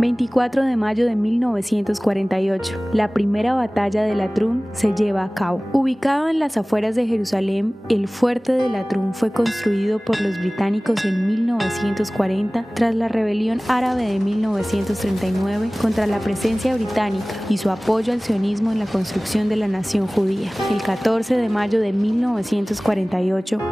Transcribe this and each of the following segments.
24 de mayo de 1948. La primera batalla de Latrun se lleva a cabo. Ubicado en las afueras de Jerusalén, el fuerte de Latrun fue construido por los británicos en 1940 tras la rebelión árabe de 1939 contra la presencia británica y su apoyo al sionismo en la construcción de la nación judía. El 14 de mayo de 1948,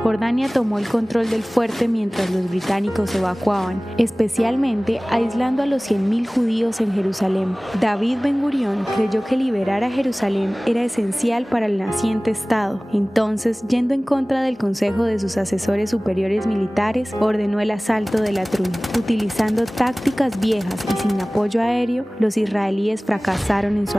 Jordania tomó el control del fuerte mientras los británicos evacuaban, especialmente aislando a los 100.000 judíos en Jerusalén. David Ben Gurion creyó que liberar a Jerusalén era esencial para el naciente Estado. Entonces, yendo en contra del consejo de sus asesores superiores militares, ordenó el asalto de la Trun. Utilizando tácticas viejas y sin apoyo aéreo, los israelíes fracasaron en su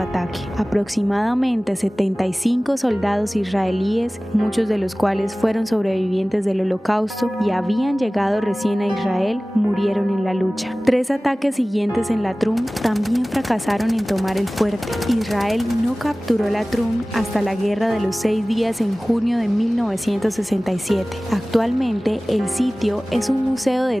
ataque. Aproximadamente 75 soldados israelíes, muchos de los cuales fueron sobrevivientes del holocausto y habían llegado recién a Israel, murieron en la lucha. Tres ataques siguientes en la Trum también fracasaron en tomar el fuerte. Israel no capturó la Trum hasta la Guerra de los Seis Días en junio de 1967. Actualmente el sitio es un museo de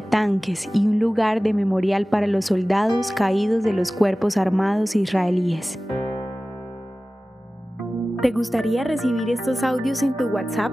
tanques y un lugar de memorial para los soldados caídos de los cuerpos armados israelíes. ¿Te gustaría recibir estos audios en tu WhatsApp?